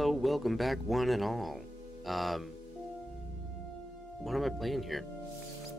hello, welcome back, one and all. Um, what am I playing here?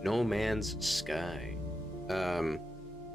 No Man's Sky. Um,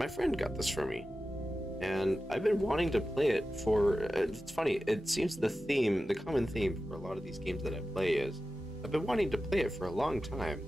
my friend got this for me, and I've been wanting to play it for. Uh, it's funny. It seems the theme, the common theme for a lot of these games that I play is, I've been wanting to play it for a long time,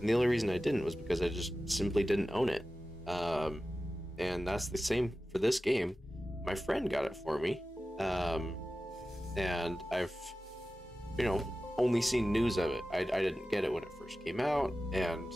and the only reason I didn't was because I just simply didn't own it. Um, and that's the same for this game. My friend got it for me. Um, and I've, you know, only seen news of it. I, I didn't get it when it first came out, and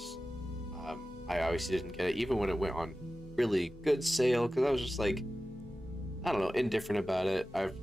um, I obviously didn't get it even when it went on really good sale because I was just like, I don't know, indifferent about it. I've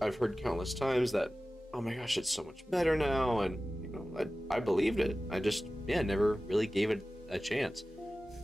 I've heard countless times that, oh my gosh, it's so much better now, and you know, I, I believed it. I just yeah, never really gave it a chance,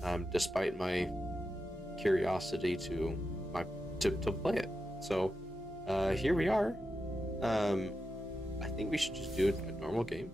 um, despite my curiosity to my to, to play it. So uh, here we are. Um, I think we should just do a normal game.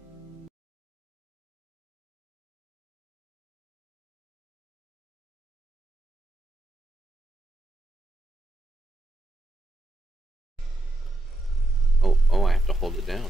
Oh, oh, I have to hold it down.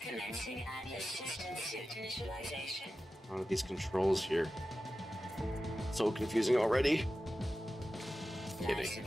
Commencing Atlas system suit initialization. Of these controls here. So confusing already. Kidding.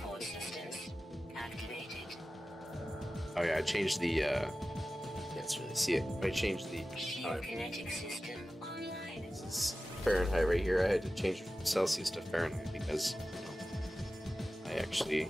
Support systems activated. Oh yeah, I changed the, uh, can't really see it. I changed the, Geokinetic system online. this is Fahrenheit right here. I had to change it from Celsius to Fahrenheit because you know, I actually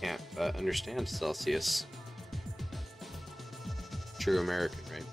can't uh, understand Celsius. True American, right?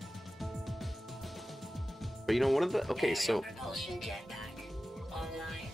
But you know, one of the okay, so Aerial propulsion jetpack online.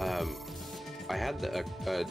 um, I had the, a, a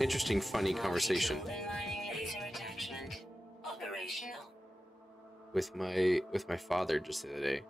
interesting, funny conversation with my with my father just the other day.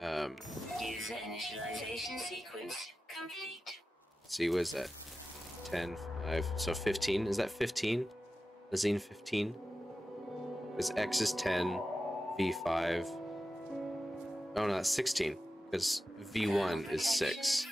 Um, User initialization sequence complete. see, what is that? 10, 5, so 15. Is that 15? Lazine 15? Because X is 10, V5. Oh no, that's 16. Because V1 is 6.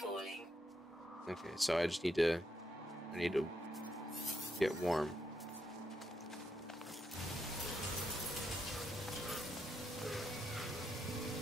Okay, so I just need to I need to get warm.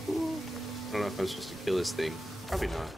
I don't know if I'm supposed to kill this thing. Probably not.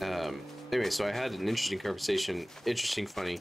Um, anyway, so I had an interesting conversation, interesting, funny,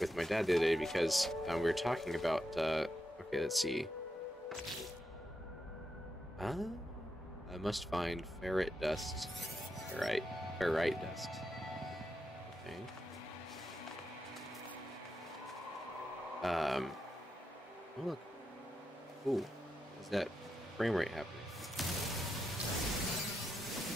with my dad the other day because um, we were talking about. Uh, okay, let's see. Uh, I must find ferret dust. Ferrite, ferrite dust. Um. Oh look. Ooh, is that frame rate happening?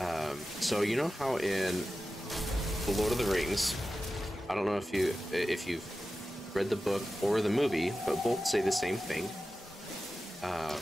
Um. So you know how in the Lord of the Rings, I don't know if you if you've read the book or the movie, but both say the same thing. Um,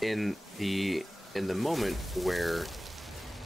in the in the moment where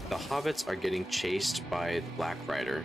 the hobbits are getting chased by the Black Rider,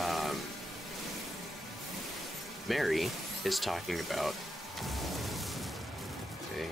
um, Merry is talking about. Okay,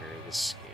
repair the scanner.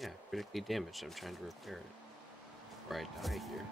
Yeah, critically damaged. I'm trying to repair it. Or I die here.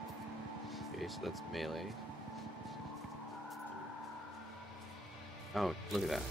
Okay, so that's melee. Oh, look at that.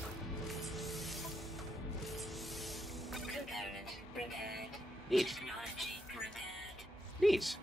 Repaired. Neat. Technology repaired. Neat.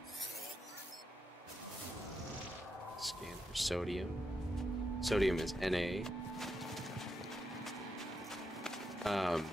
Scan for sodium. Sodium is Na. Um,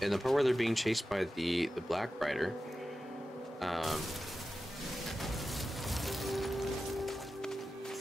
in the part where they're being chased by the the Black Rider, um,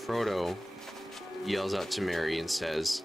Frodo yells out to Merry and says,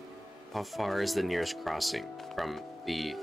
"How far is the nearest crossing from the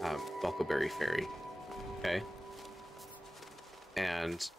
um, Bucklebury Ferry?" Okay, and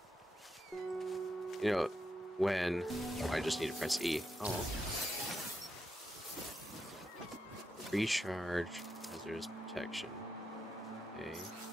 you know when oh, I just need to press E. Oh, recharge hazardous protection. Okay.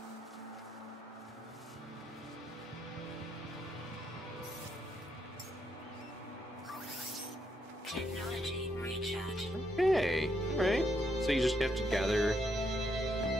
You have to gather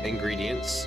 ingredients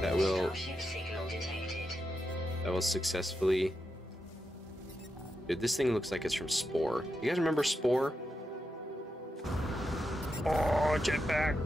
that will Starship signal detected. that will successfully Dude, this thing looks like it's from Spore. You guys remember Spore? Oh, jetpack!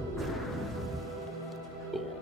Cool.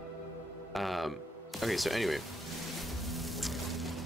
Um, okay, so anyway.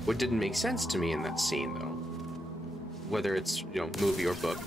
What didn't make sense to me in that scene, though, whether it's, you know, movie or book,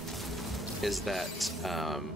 is that, um,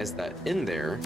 is that in there,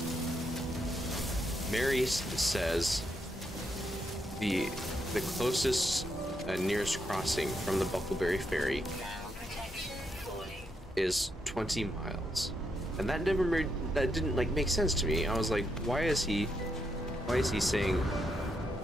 Merry says the the closest uh, nearest crossing from the Bucklebury Ferry is 20 miles, and that never made that didn't like make sense to me. I was like, why is he why is he saying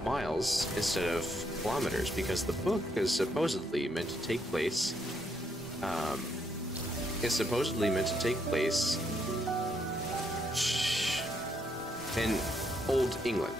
miles instead of kilometers? Because the book is supposedly meant to take place. Um, is supposedly meant to take place in old England.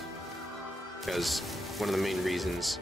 Because one of the main reasons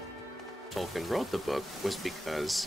Tolkien wrote the book was because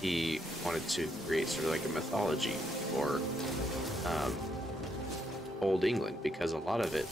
he wanted to create sort of like a mythology for um, old England, because a lot of it,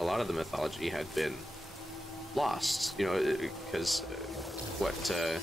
a lot of the mythology had been lost. You know, because what uh,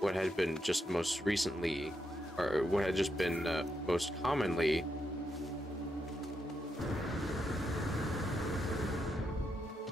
what had been just most recently, or what had just been uh, most commonly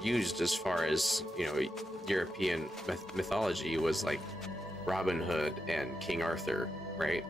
used as far as you know European myth- mythology was like Robin Hood and King Arthur, right?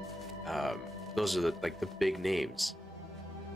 Um, those are the like the big names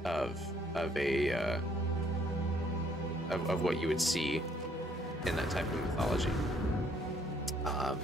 of of a uh, of, of what you would see in that type of mythology. Um,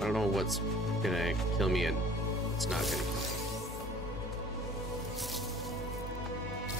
I don't know- what's gonna kill me and it's not gonna kill me.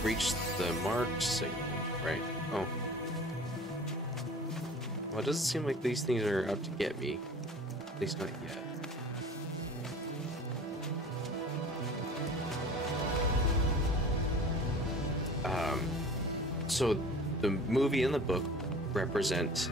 Reach the marked signal, right? Oh. Well, it doesn't seem like these things are out to get me. At least not yet. Um, so the movie and the book represent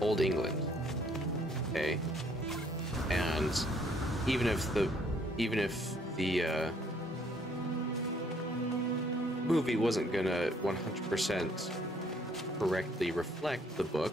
old England. Okay. And even if the even if the uh, movie wasn't gonna 100% correctly reflect the book,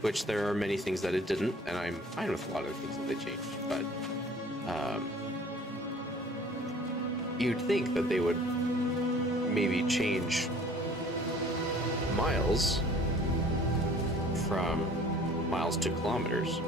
which there are many things that it didn't, and I'm fine with a lot of the things that they changed, but um, you'd think that they would maybe change miles from miles to kilometers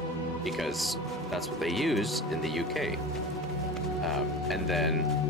because that's what they use in the UK. Um, and then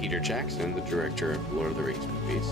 Peter Jackson, the director of Lord of the Rings movies,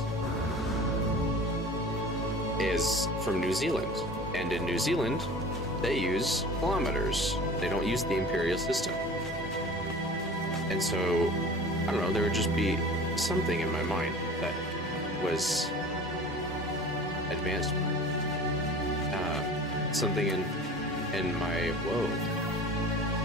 is from New Zealand. And in New Zealand, they use kilometers. They don't use the imperial system. And so, I don't know, there would just be something in my mind that was advanced. Uh, something in in my whoa.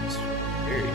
It's very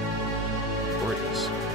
gorgeous.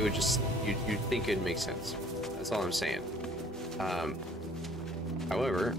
It would just you you think it'd make sense. That's all I'm saying. Um, however,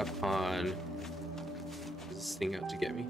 upon is this thing out to get me?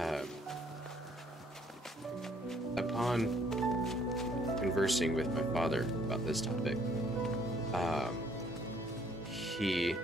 Um, upon conversing with my father about this topic, um, he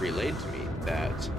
relayed to me that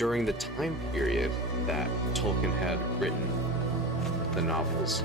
during the time period that Tolkien had written the novels,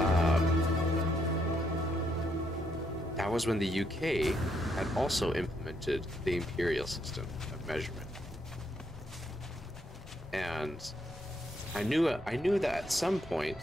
um, that was when the UK had also implemented the imperial system of measurement. And I knew I knew that at some point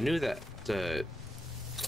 knew that, uh,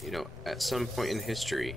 you know, at some point in history,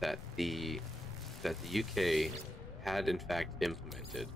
that the that the UK had in fact implemented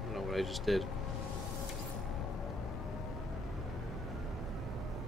I don't know what I just did.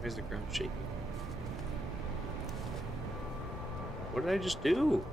Why is the ground shaking? What did I just do?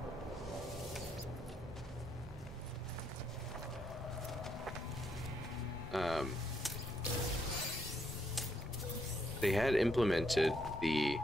They had implemented the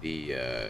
the uh,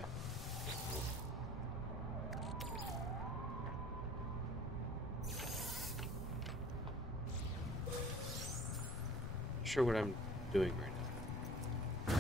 sure what I'm doing right now.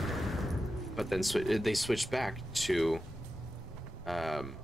But then sw- they switched back to um,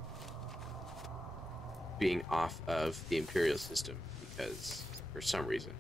being off of the imperial system because for some reason,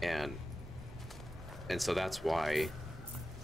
and and so that's why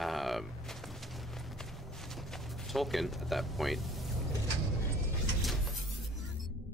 um, Tolkien at that point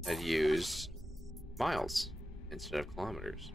had used miles instead of kilometers.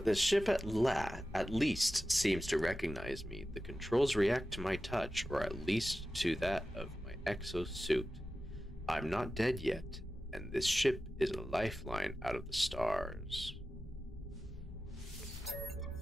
But the ship at la at least seems to recognize me. The controls react to my touch, or at least to that of my exosuit. I'm not dead yet, and this ship is a lifeline out of the stars.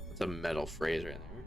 That's a metal phrase right there.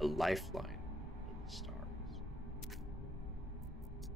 A lifeline out of the stars.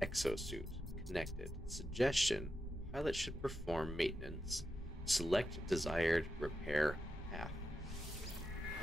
Exosuit connected. Suggestion pilot should perform maintenance Select desired repair path.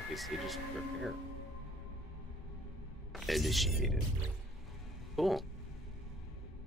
Obviously, just repair. Initiated. Cool.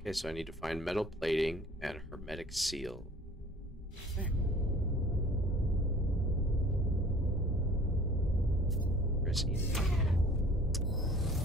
Okay, so I need to find metal plating and hermetic seal. Okay.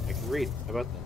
I can read. How about that?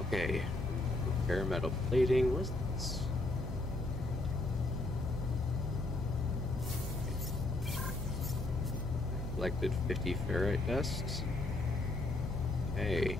Okay. Repair metal plating. What's this? Collected 50 ferrite dust. Hey.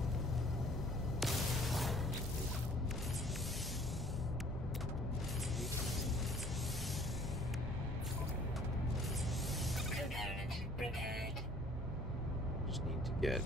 Just need to get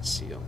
seal.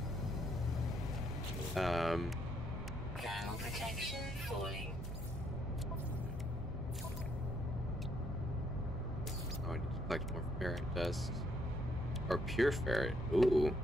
Um, protection falling. oh, I need to collect more ferret dust. Or pure ferret. Ooh.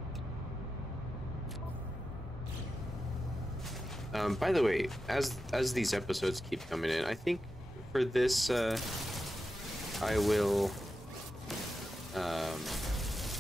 Um, by the way, as as these episodes keep coming in, I think for this, uh, I will. Um,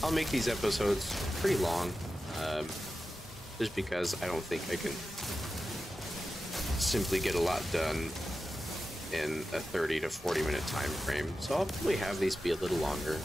I'll make these episodes pretty long, um, just because I don't think I can simply get a lot done in a 30 to 40 minute time frame. So I'll probably have these be a little longer.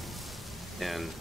And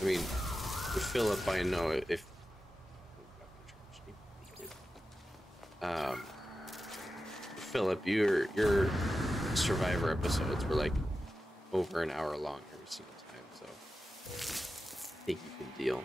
I mean, Philip, I know if um, Philip, your your Survivor episodes were like over an hour long every single time, so I think you can deal.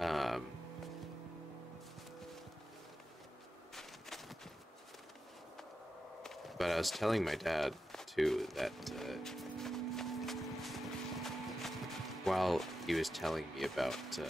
Um, but I was telling my dad too that uh, while he was telling me about uh,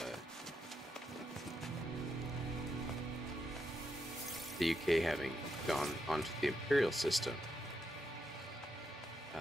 the UK having gone onto the imperial system, uh,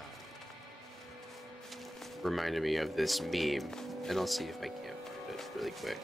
reminded me of this meme, and I'll see if I can't find it really quick.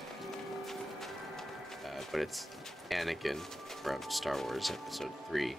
Uh, but it's Anakin from Star Wars Episode 3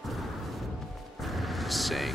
was saying,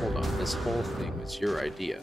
hold on, this whole thing was your idea.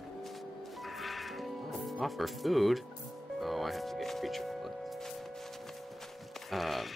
Oh, offer food? Oh, I have to get creature bloods. Um.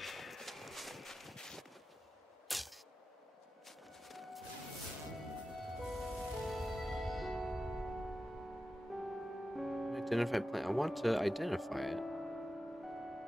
Identify plant. I want to identify it.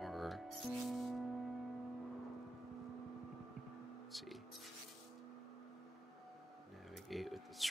Or.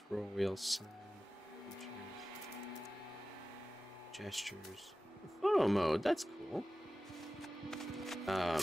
Scroll wheel sign. Gestures. Photo mode. That's cool. Um.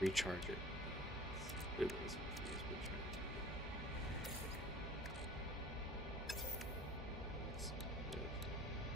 Recharge it.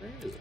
Where is it?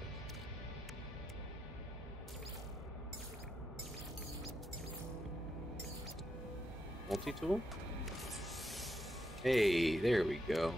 Multi-tool? Hey, there we go.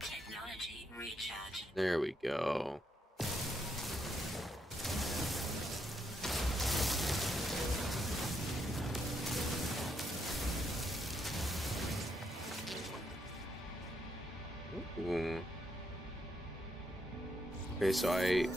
Technology recharge. There we go. Ooh. Okay, so I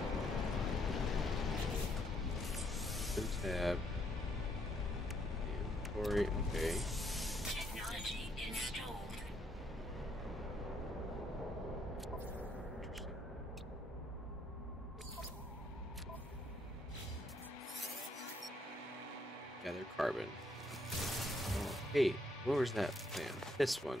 This one.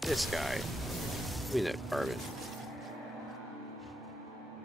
This guy. Give me that carbon.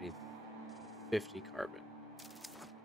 I need 50 carbon.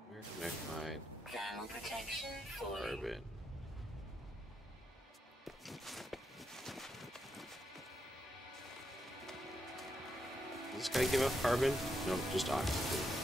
Where can I find Thermal protection fully. carbon? Does this guy give up carbon? No, just oxygen.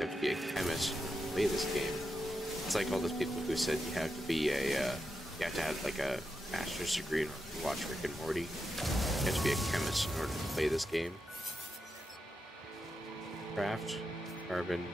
Have to be a chemist to play this game. It's like all those people who said you have to be a, uh, you have to have like a master's degree in order to watch Rick and Morty. You have to be a chemist in order to play this game. Craft, carbon.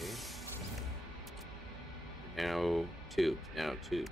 Okay. Now tube, now tube.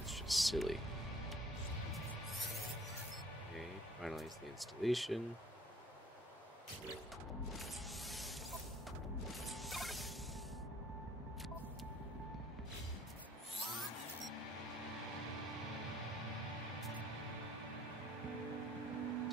It's just silly. Finalize the installation.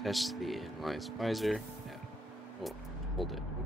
Test the analyze visor. Yeah. Oh, hold it.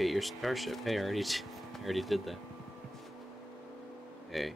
Locate your starship. Hey, I already, I already did that. Hey.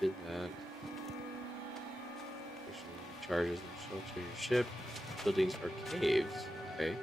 Did that. Charges and shelter your ship. Buildings are caves. Okay.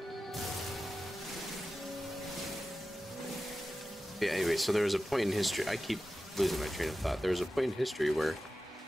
Yeah, anyway, so there was a point in history. I keep losing my train of thought. There was a point in history where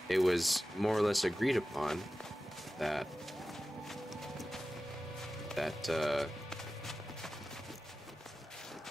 it was more or less agreed upon that that uh,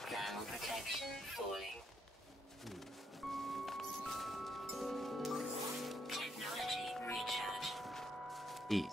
Thermal protection fully. Technology recharge. easy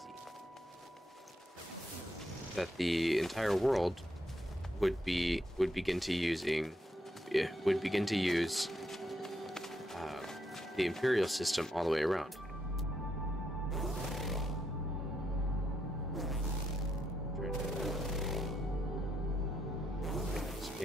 that the entire world would be would begin to using eh, would begin to use uh, the imperial system all the way around.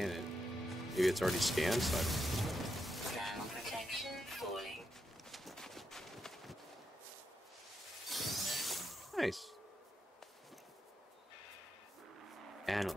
Scan it. Maybe it's already scanned, so I don't Thermal protection fully. Nice. Analyze.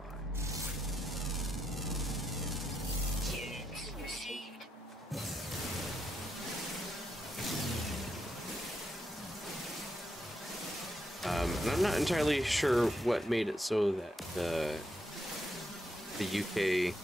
Units received. Um, and I'm not entirely sure what made it so that the the UK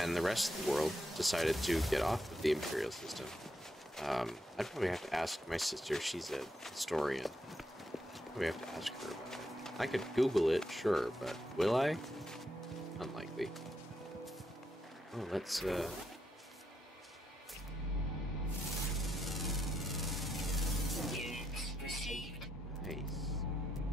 and the rest of the world decided to get off of the imperial system. Um, I'd probably have to ask my sister. She's a historian. Probably have to ask her about it. I could Google it, sure, but will I? Unlikely. Oh, let's uh,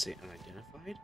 say unidentified?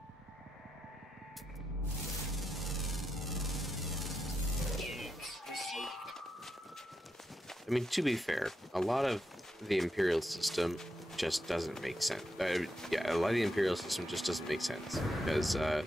I mean, to be fair, a lot of the Imperial system just doesn't make sense. Uh, yeah, a lot of the Imperial system just doesn't make sense because uh,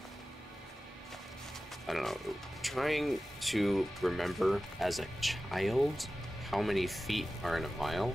I don't know. Trying to remember as a child how many feet are in a mile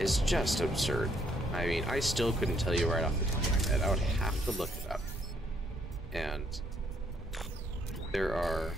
is just absurd. I mean, I still couldn't tell you right off the top. I would have to look it up. And there are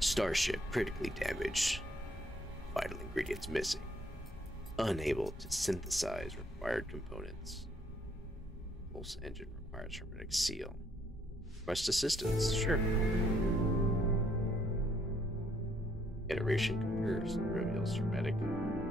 starship critically damaged, vital ingredients missing, unable to synthesize required components. Pulse engine requires hermetic seal. Request assistance, sure. Iteration comparison reveals hermetic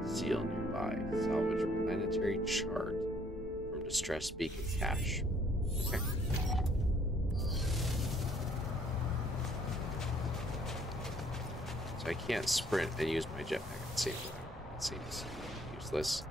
seal nearby. Salvage planetary chart distress beacon cache. Okay. So I can't sprint and use my jetpack at the. It seems useless.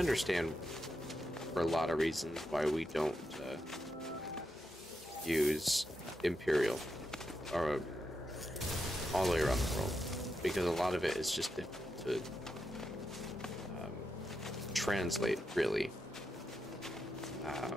Understand for a lot of reasons why we don't uh, use Imperial or all the way around the world because a lot of it is just difficult to um, translate really. Um,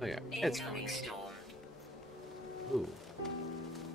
so yeah, it's fine. Ooh.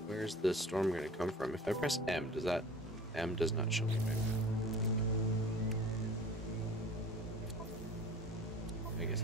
Where's the storm gonna come from? If I press M, does that... M does not show me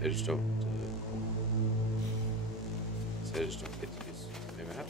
I just don't... Uh, I just don't get to use my map.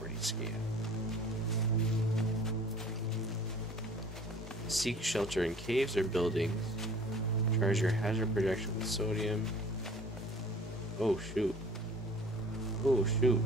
Pretty scared. Seek shelter in caves or buildings. Charge your hazard projection with sodium. Oh shoot. Oh shoot.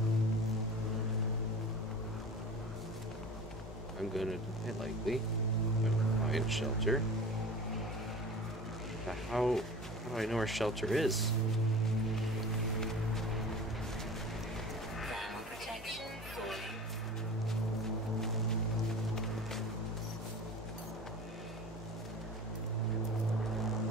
I'm gonna die likely. Find shelter. How how do I know where shelter is?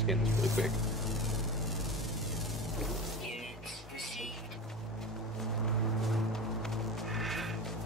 Gonna really quick.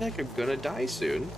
Like I'm gonna die soon.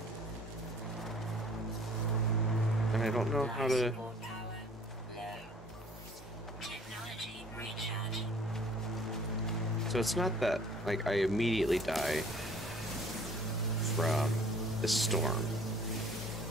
And I don't know how to. So it's not that like I immediately die from the storm,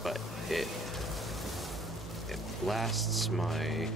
but it it blasts my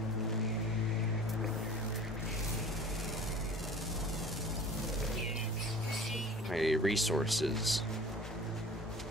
resources,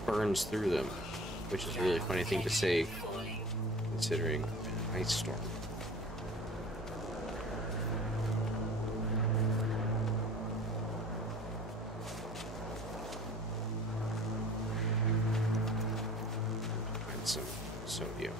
burns through them, which is a really funny thing to say considering an ice storm. Find some sodium.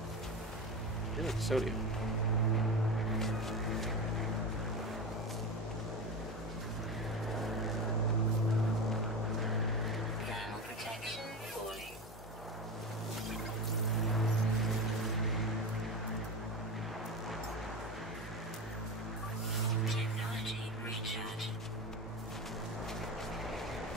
I like sodium.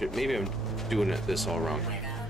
Should, maybe I'm doing it this all wrong.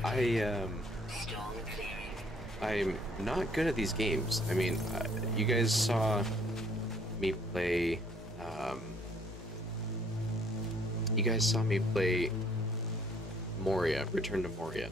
I, um, I'm not good at these games. I mean, uh, you guys saw me play, um, you guys saw me play Moria, Return to Moria,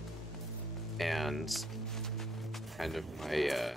and kind of my, uh,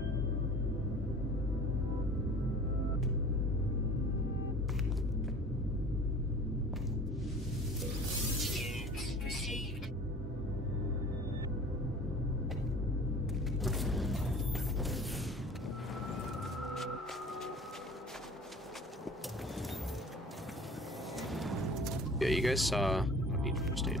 guys saw. Uh, I don't need first aid.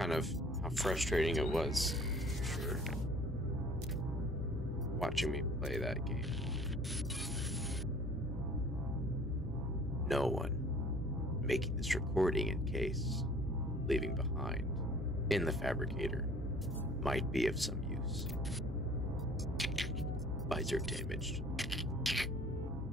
Kind of how frustrating it was. Watching me play that game. No one making this recording in case leaving behind in the fabricator might be of some use. Visor damaged.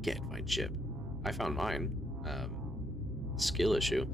Can't find ship. I found mine. Um, skill issue.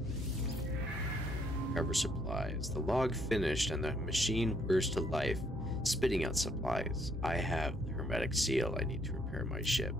Cover supplies. The log finished and the machine burst to life, spitting out supplies. I have the hermetic seal. I need to repair my ship.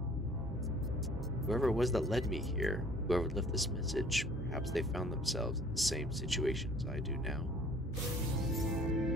Whoever it was that led me here, whoever left this message, perhaps they found themselves in the same situation as I do now.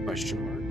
Question mark.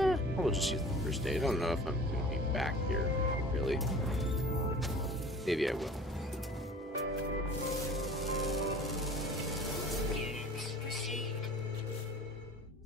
Eh, I'll just use the first aid. I don't know if I'm gonna be back here, really. Maybe I will.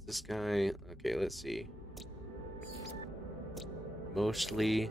This guy, okay, let's see. Mostly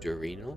Durinal?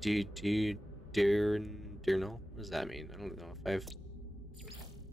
Du du Durn Durnal? What does that mean? I don't know if I've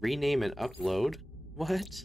rename and upload. What?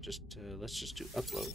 Just uh, let's just do upload.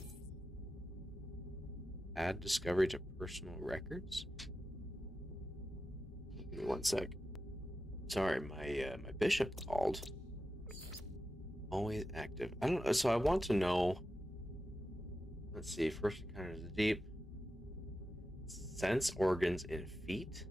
Add discovery to personal records. Give me one sec. Sorry, my uh, my bishop called. Always active. I don't. So I want to know. Let's see. First encounters the deep. Sense organs in feet.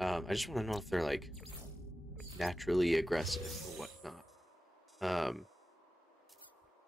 Um, I just want to know if they're like naturally aggressive or whatnot. Um.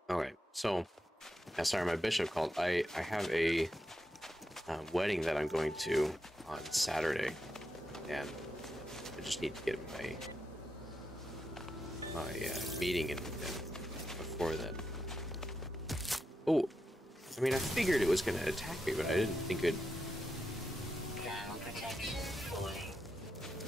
All right. So, yeah, sorry, my bishop called. I I have a um, wedding that I'm going to on Saturday, and I just need to get my my uh, meeting in before then. Oh, I mean, I figured it was gonna attack me, but I didn't think it. Thermal protection fully.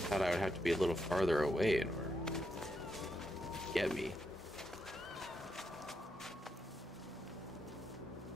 Thought I would have to be a little farther away in order to get me.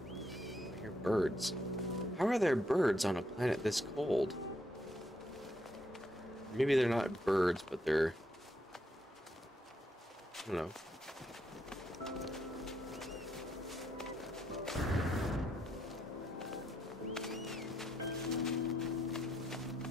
I hear birds. How are there birds on a planet this cold? Maybe they're not birds, but they're. I don't know.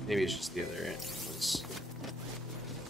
Maybe it's just the other end was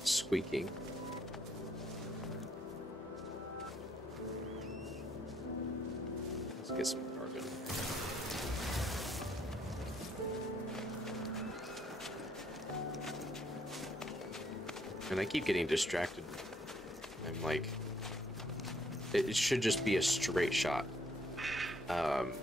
squeaking. And I keep getting distracted. I'm like, it should just be a straight shot um,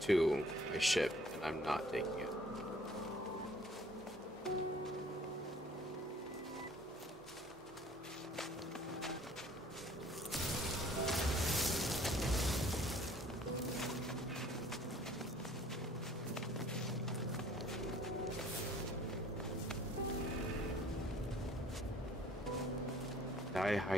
to my ship, and I'm not taking it.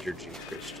Crystals.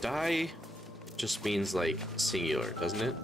Di just means like singular, doesn't it?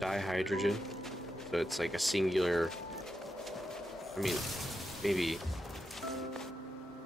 Dihydrogen. So it's like a singular. I mean, maybe.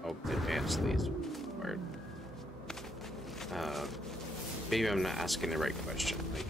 Oh, advanced required. Uh, maybe I'm not asking the right question. Like,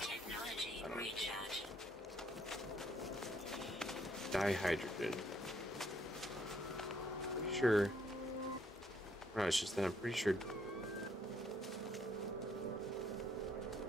Technology I don't- recharge. dihydrogen. Pretty sure. No, it's just that I'm pretty sure.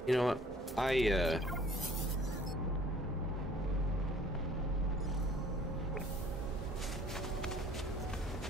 You know what? I uh.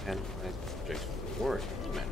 Analyze objects for the war. I'm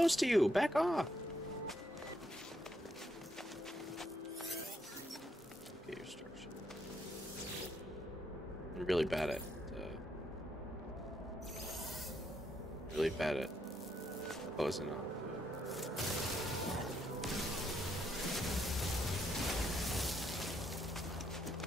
close to you. Back off. Your. I'm really bad at. Uh, really bad at closing. Uh,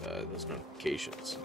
uh, those notifications.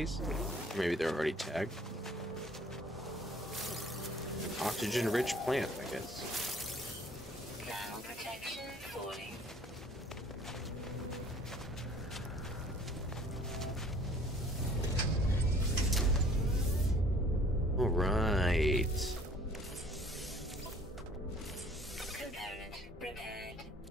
These? Maybe they're already tagged. An oxygen-rich plant, I guess.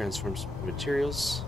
Transforms materials.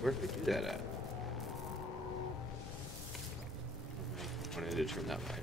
Where did we do that at? I wanted to turn that light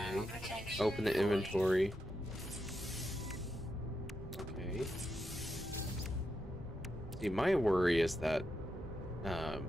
on. Open the inventory. See, my worry is that, um,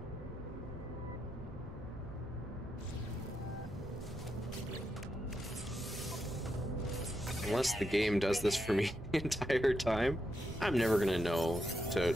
unless the game does this for me the entire time, I'm never gonna know to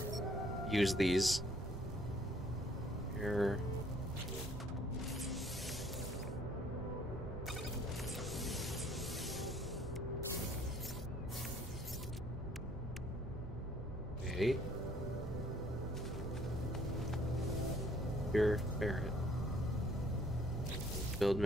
use these. Here.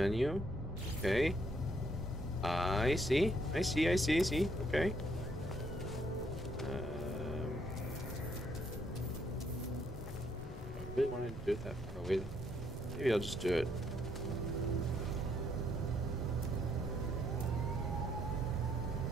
Menu. Okay. I see. I see. I see. I see. Okay. Um, I really wanted to do it that far away. Maybe I'll just do it.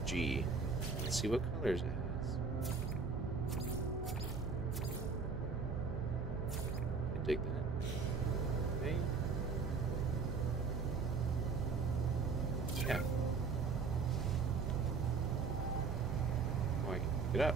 G. Let's see what colors it has. I dig that. Okay. Yeah. Oh, I can pick it up.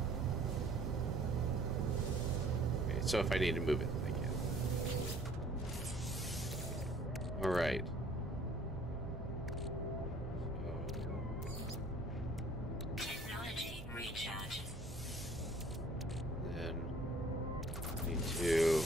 Okay, so if I need to move it, I can. All right. Technology recharge. Then need to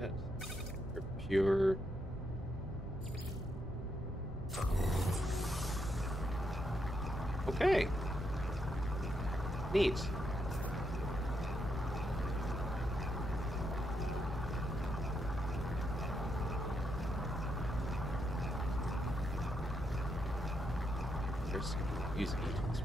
that for pure. Okay. Neat. There's use agents.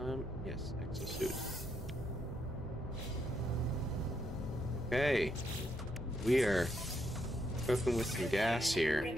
Um, yes, exosuit. Okay. We are cooking with some gas here.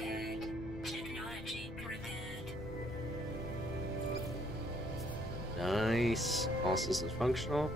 Nice. All systems functional.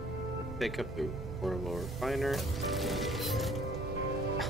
Pick up the portable refiner.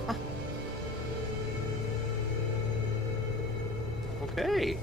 okay.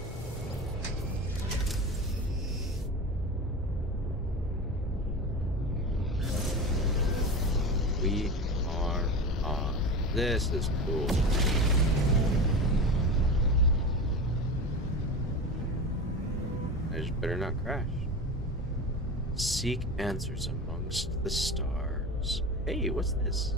Seek answers amongst the stars. Hey, what's this?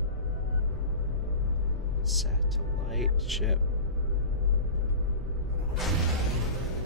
Satellite ship.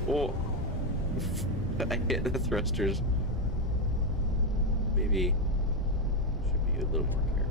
Oh, I hit the thrusters. Maybe should be a little more careful.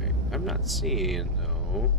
Right. I'm not seeing though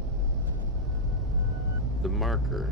the marker.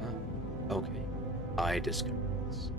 Huh. Okay. I discovered this.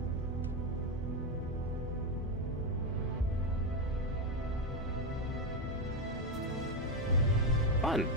Fun.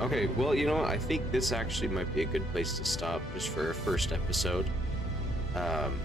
Okay, well, you know? I think this actually might be a good place to stop just for a first episode. Um,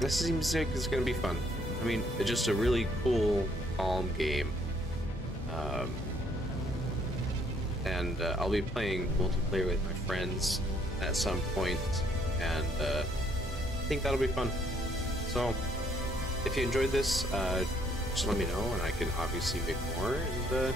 this seems like it's going to be fun. I mean, it's just a really cool, calm game. Um, and uh, I'll be playing multiplayer with my friends at some point, and uh, I think that'll be fun. So, if you enjoyed this, uh, just let me know, and I can obviously make more. And uh,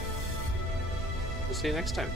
we'll see you next time.